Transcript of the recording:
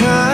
time.